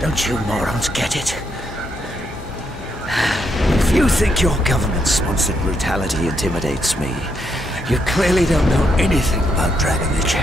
Don't you morons get it? If you think your government-sponsored brutality intimidates me, you clearly don't know anything about Dragovich.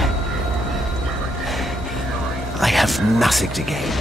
I have nothing to gain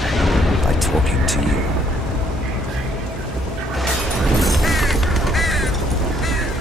by talking to you.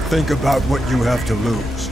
Think about what you have to lose.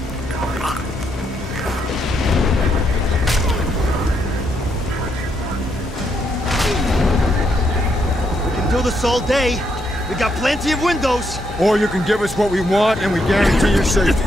We can this all day. We got plenty of windows. Or you can give us what we want and we guarantee your safety.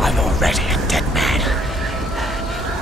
I'm already a dead man.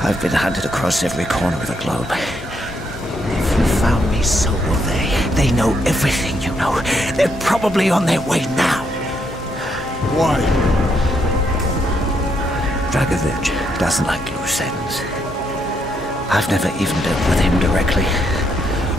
I've been hunted across every corner of the globe. If you found me, so will they. They know everything you know. They're probably on their way now. Why? Dragovich doesn't like loose ends. I've never even dealt with him directly.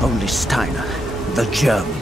Only Steiner, the German.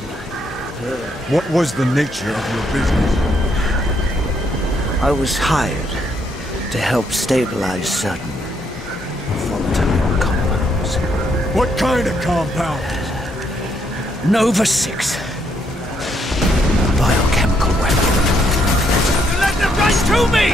What was the nature of your business? I was hired to help stabilize certain volatile compounds. What kind of compounds? Nova 6. Biochemical weapon. You let them right to me!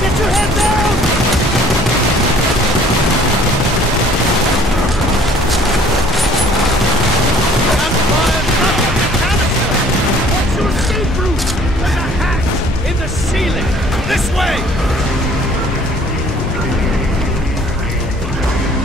Get your head down! way!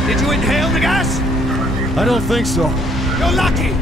Did you inhale the gas? I don't think so. You're lucky!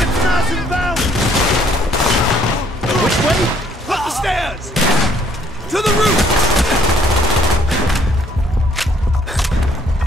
It's nice and bound! Which way? Up the stairs! To the roof!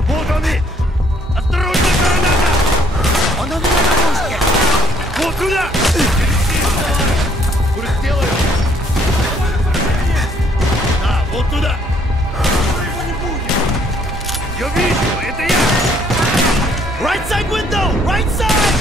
Hold on it! Осторожно, граната! Он на ножке! Вот туда! вот туда! Я вижу, это я! Right side window! Right side!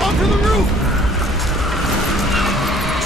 Onto the roof!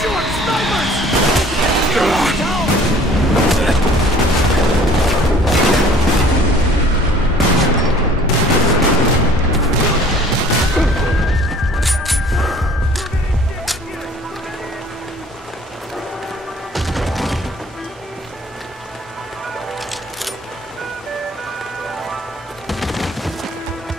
Short snipers!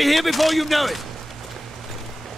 Be here before you know it!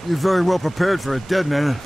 You're very well prepared for a dead man.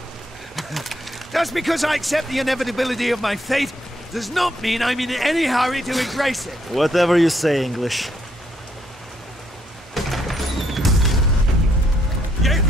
Just because I accept the inevitability of my fate does not mean I'm in any hurry to embrace it. Whatever you say, English.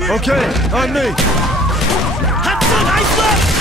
Okay, on me. Hudson, ice left!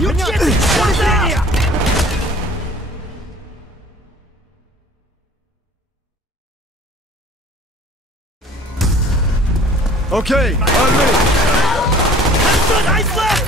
You get it! What is that? Okay, on me! Hands Iceland!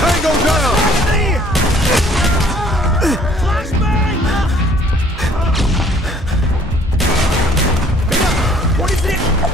Tango down!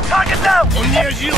Target down! On the agile!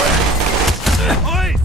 Oi!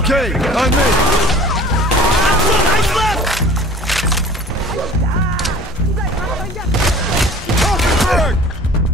Okay. Hudson, ice left!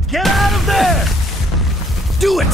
Get out of there! Do it!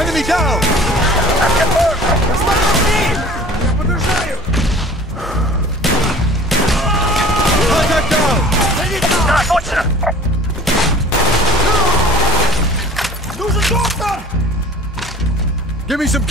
Enemy down!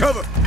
Cover!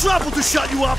Trouble to shut you up!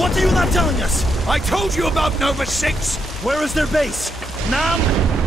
What are you not telling us? I told you about Nova 6! Where is their base? Nam?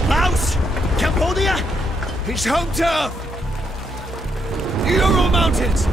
Laos? Cambodia? His home turf! The Ural Mountains!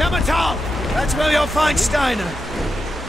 Yamantau! That's where you'll find Steiner.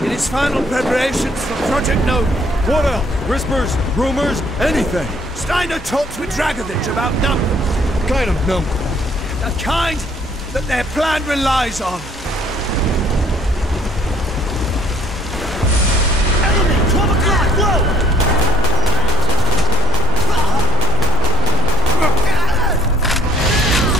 In his final preparations for Project Nova. What else? Whispers, rumors, anything. Steiner talks with Dragovich about numbers. What kind of number? The kind that their plan relies on.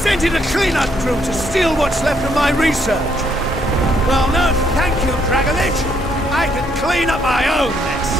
Sent in a cleanup crew to steal what's left of my research. Well, no, thank you, Dragovich. I can clean up my own mess.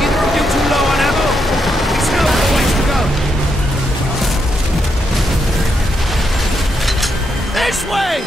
Either of you too low on This way!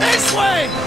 This way!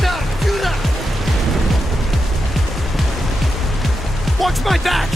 not do that! Watch my back!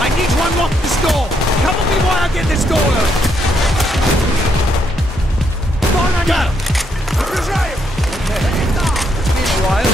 I need to unlock this door! Cover me while I get this door Fine, Go! Meanwhile,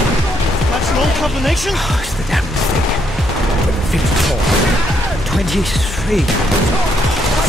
that's your old combination? Oh, it's the damn thing. 54. 23.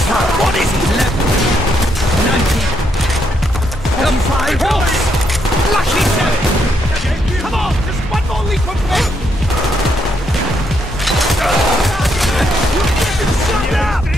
Oh, what is he? 11. 19. 45. Lucky seven! Come on, just one more leap of faith! Shut up!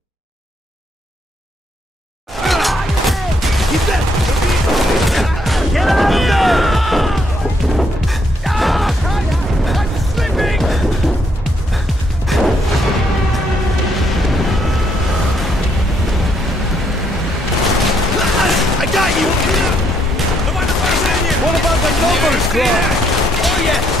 numbers grow! Oh yeah!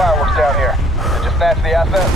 Fireworks down here. Did you snatch the asset?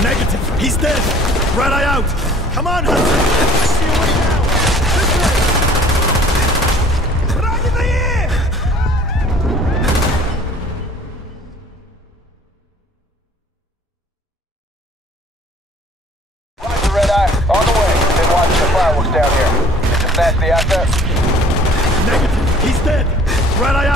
Negative! He's dead! Red Eye out! Come on, Hudson!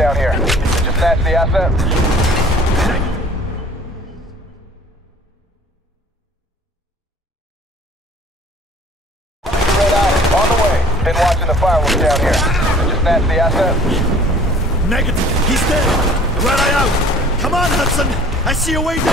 down here. Did you snatch the asset? Been watching the fireworks down here. Just snatch the asset? Negative. He's dead. Red eye out. Come on, Hudson. I see a way down.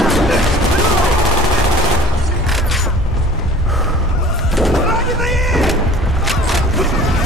Get out the air!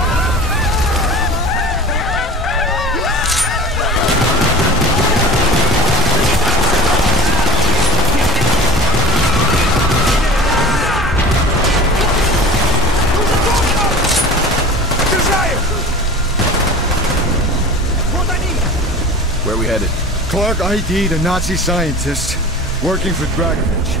Where we headed? Clark ID'd a Nazi scientist working for Dragovich.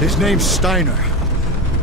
His name's Steiner.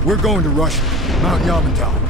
We're going to Russia, Mount Yamantau.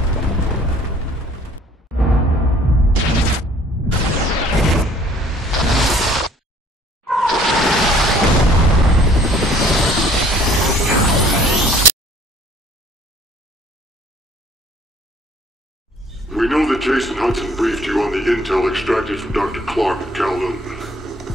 Intel extracted from Dr. Clark at Kowloon.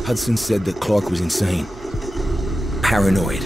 Hudson said that Clark was insane. Paranoid.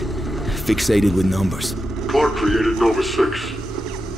Fixated with numbers. Clark created Nova 6,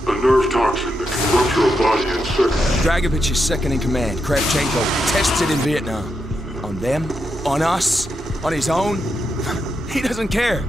a nerve toxin that can rupture a body in seconds. Dragovich's second in command, Kravchenko, tested in Vietnam. On them? On us? On his own? he doesn't care.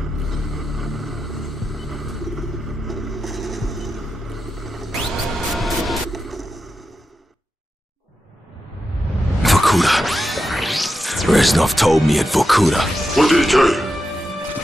Reznov told me at Vorkuta. What did he tell you?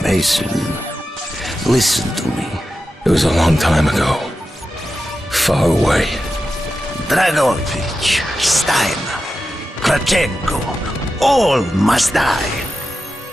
Mason, listen to me. It was a long time ago. Far away. Dragovich, Steiner, Kravchenko, all must die.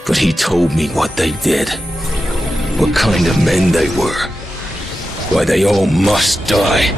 But he told me what they did. What kind of men they were. Why they all must die.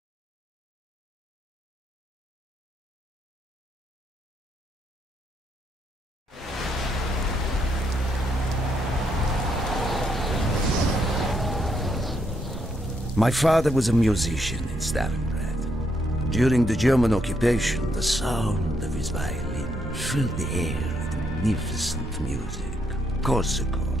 My father was a musician in Stalingrad. During the German occupation, the sound of his violin filled the air with magnificent music. Korsakov,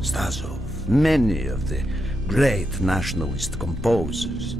Stasov, many of the great nationalist composers.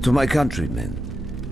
To my countrymen,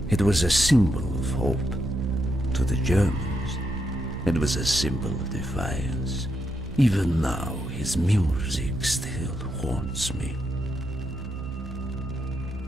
it was a symbol of hope. To the Germans, it was a symbol of defiance. Even now, his music still haunts me.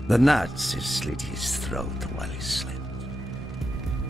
The Nazis slit his throat while he slept.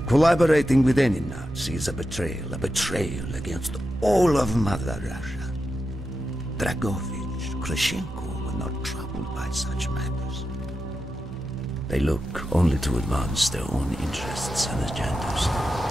Collaborating with any Nazi is a betrayal, a betrayal against all of Mother Russia. Dragovich, Kravchenko were not troubled by such matters. They look only to advance their own interests and agendas.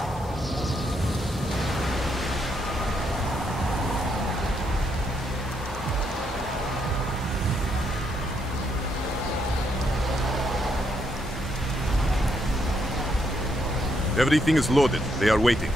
Everything is loaded. They are waiting.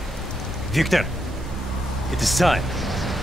Victor, it is time.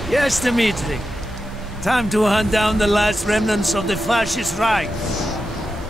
Yes, Dmitri. Time to hunt down the last remnants of the fascist Reich.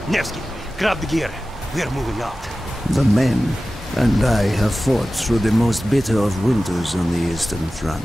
Nevsky, grab the gear. We are moving out. The men and I have fought through the most bitter of winters on the Eastern Front.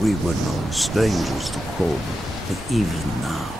We were no strangers to cold, but even now,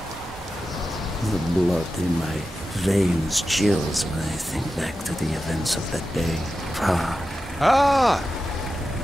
the blood in my veins chills when I think back to the events of that day. Ah, Ah!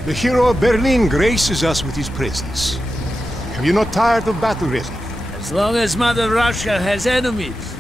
The hero of Berlin graces us with his presence. Have you not tired of battle rhythm? As long as Mother Russia has enemies,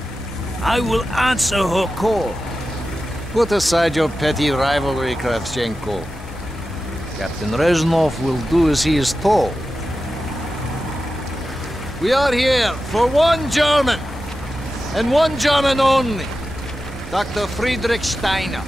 I will answer her call. Put aside your petty rivalry, Kravchenko. Captain Reznov will do as he is told. We are here for one German, and one German only. Dr. Friedrich Steiner.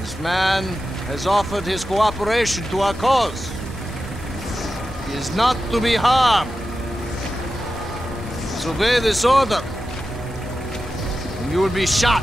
This man has offered his cooperation to our cause. He is not to be harmed. Disobey this order, and you will be shot.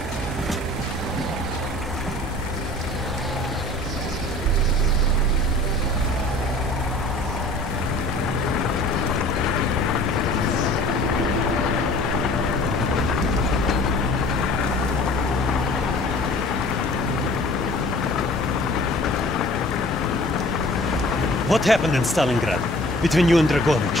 Happened in Stalingrad between you and Dragovich?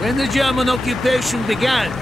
When the German occupation began,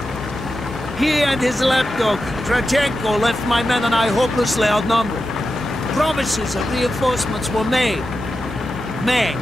he and his lapdog, Kravchenko, left my men and I hopelessly outnumbered. Promises of reinforcements were made. Made,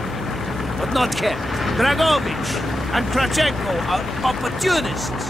but not kept. Dragovich and Kravchenko are opportunists,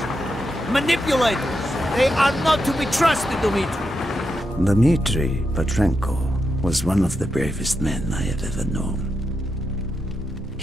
manipulators. They are not to be trusted, Dmitri. Dmitri Petrenko was one of the bravest men I have ever known.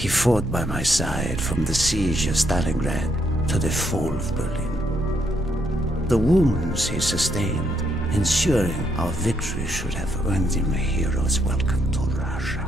He fought by my side from the siege of Stalingrad to the fall of Berlin. The wounds he sustained, ensuring our victory should have earned him a hero's welcome to Russia.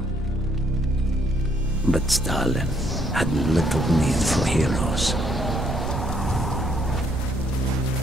But Stalin had little need for heroes.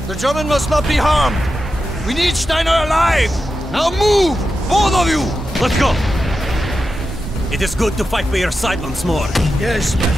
The German must not be harmed. We need Steiner alive. Now move, both of you. Let's go. It is good to fight by your side once more. Yes, friend.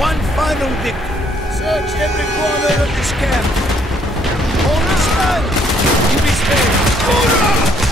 One final victory. Search every corner of this camp. Hold us. You be spared.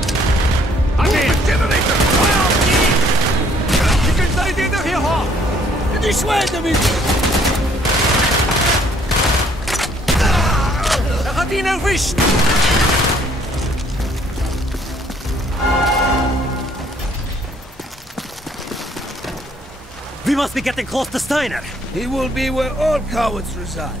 Getting close to Steiner. He will be where all cowards reside.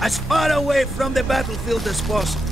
As far away from the battlefield as possible.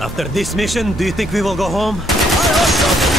After this mission, do you think we will go home?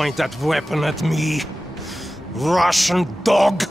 Point that weapon at me, Russian dog!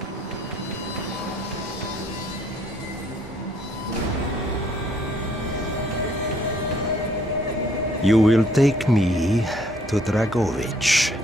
You will take me to Dragovich.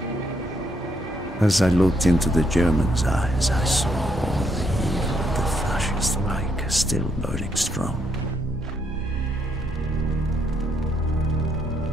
As I looked into the German's eyes, I saw all the evil of the fascist Reich still burning strong.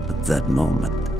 At that moment,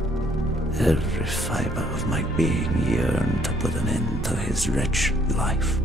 every fiber of my being yearned to put an end to his wretched life.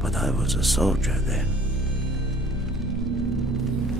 But I was a soldier then.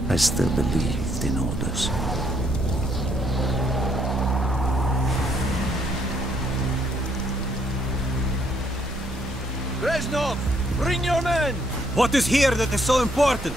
I still believed in orders. Reznov, bring your men! What is here that is so important?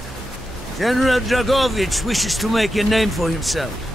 General Dragovich wishes to make a name for himself.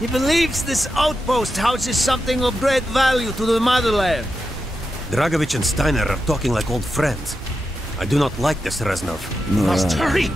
He believes this outpost houses something of great value to the motherland. Dragovich and Steiner are talking like old friends. I do not like this, Reznov. must hurry.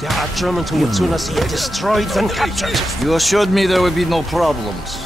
There are Germans who would sooner see it destroyed and captured. You assured me there would be no problems.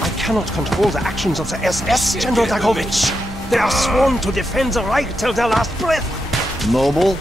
I cannot control the actions of the SS, General Dragovich. They are sworn to defend the Reich till their last breath. Noble,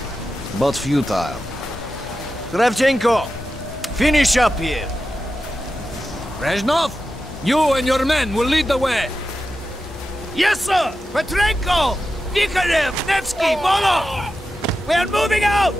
but futile. Kravchenko, finish up here. Reznov, you and your men will lead the way. Yes, sir! Petrenko! Vikharev, Nevsky, oh. Molov! We are moving out!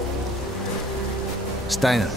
Steiner,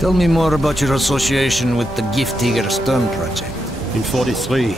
tell me more about your association with the Giftiger Stern project. In 43,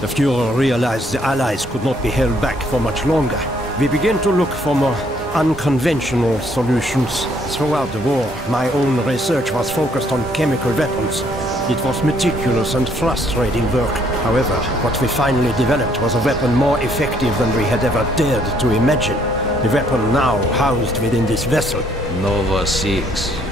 the Fuhrer realized the Allies could not be held back for much longer. We began to look for more unconventional solutions. Throughout the war, my own research was focused on chemical weapons. It was meticulous and frustrating work. However, what we finally developed was a weapon more effective than we had ever dared to imagine. The weapon now housed within this vessel. Nova 6.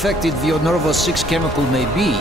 Effective the Nova 6 chemical may be,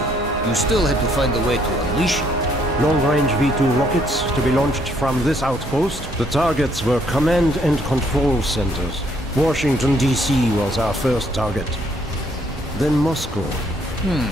you still had to find a way to unleash it. Long-range V-2 rockets to be launched from this outpost. The targets were command and control centers. Washington, D.C. was our first target. Then Moscow. Hmm.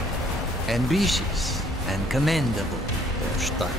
Ambitious and commendable, Herr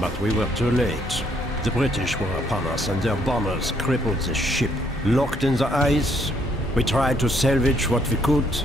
But we were too late. The British were upon us and their bombers crippled the ship. Locked in the ice, we tried to salvage what we could,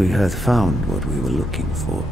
We had found what we were looking for.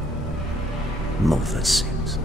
Nova 6.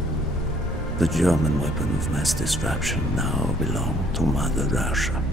The German weapon of mass destruction now belonged to Mother Russia.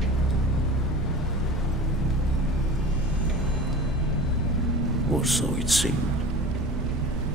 Or so it seemed.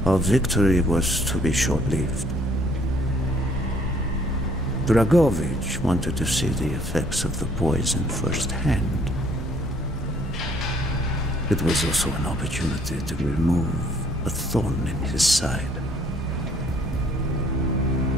Our victory was to be short-lived. Dragovich wanted to see the effects of the poison firsthand. It was also an opportunity to remove a thorn in his side.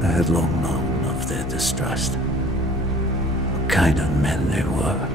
I had long known of their distrust. What kind of men they were.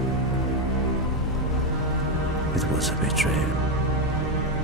It was a betrayal.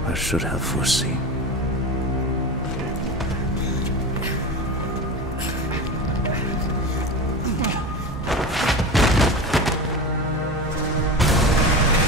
I should have foreseen.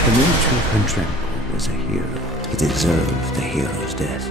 The Dmitri Petrenko was a hero. He deserved a hero's death.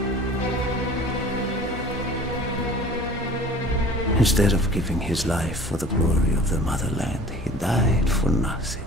Instead of giving his life for the glory of the motherland, he died for nothing.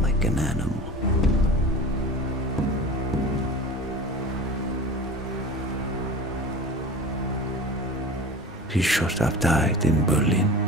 Like an animal. He should have died in Berlin.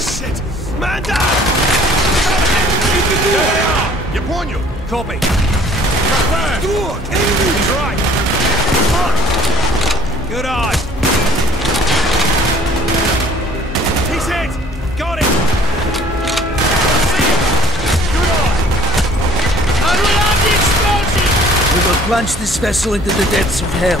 Vessel into the depths of hell.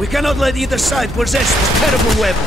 We cannot let either side possess this terrible weapon.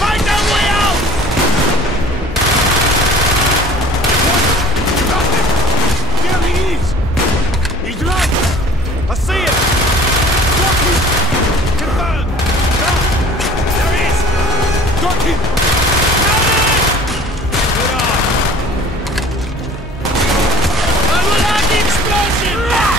Find our way out! There he is! He's right! I see him! Got him! Confirmed! No! There he is! Got him! Good eye! Unload the explosion!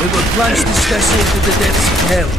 We will plunge this vessel into the depths of hell.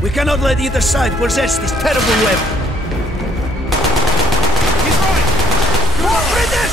We cannot let either side possess this terrible weapon. He's right! Come on, Brendan!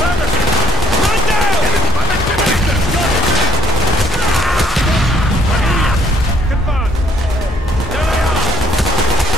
Ferguson! Run down! Confirmed. There they are!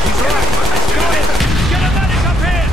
He's right! Got it! Get a medic up here!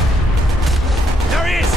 There he is!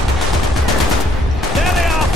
There they are!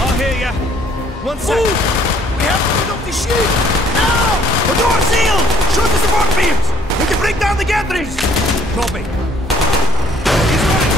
I'll hear ya. Second. We have to put up the shield! Now! The door's sealed! Shoot the support beams! We can break down the gatherings! Copy.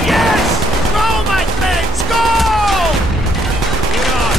Yes! Go, my friends! Go! Get on!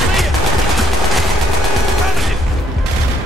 See it! Medic!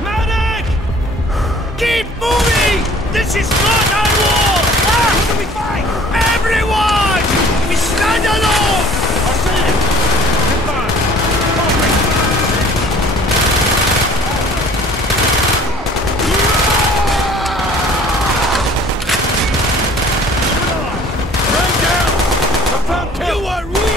Medic! Keep moving! This is not our war! Ah! Who do we fight? Everyone! We stand alone!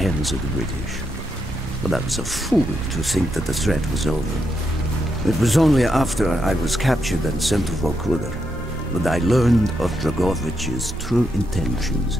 Hands of the British. But I was a fool to think that the threat was over. It was only after I was captured and sent to Vorkuta that I learned of Dragovich's true intentions.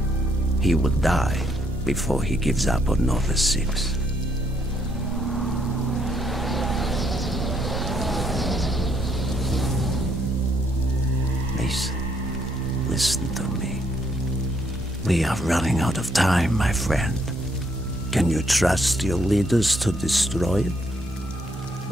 He would die before he gives up on Nova 6. Mason, listen to me. We are running out of time, my friend. Can you trust your leaders to destroy it?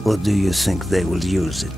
Or do you think they will use it?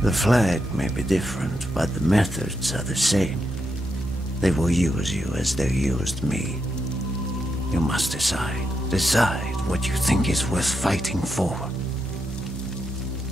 The flag may be different, but the methods are the same. They will use you as they used me. You must decide. Decide what you think is worth fighting for.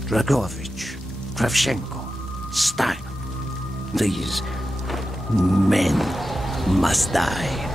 Dragovich, Kravchenko, Stein. These men must die.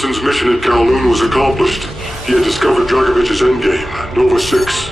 Hudson's mission at Kowloon was accomplished. He had discovered Dragovich's endgame, Nova 6.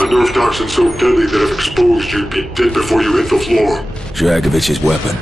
A nerve toxin so deadly that if exposed, you'd be dead before you hit the floor. Dragovich's weapon.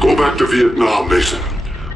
Go back to Vietnam, Mason.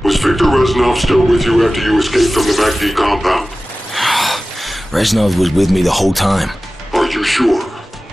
Was Victor Reznov still with you after you escaped from the MACV compound? Reznov was with me the whole time. Are you sure?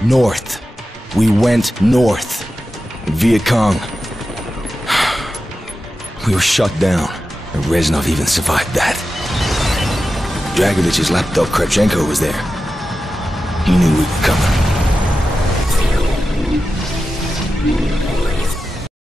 North. We went north. Viet Cong. We were shut down, and Reznov even survived that. Dragovich's lapdog Kravchenko was there. He knew we were coming.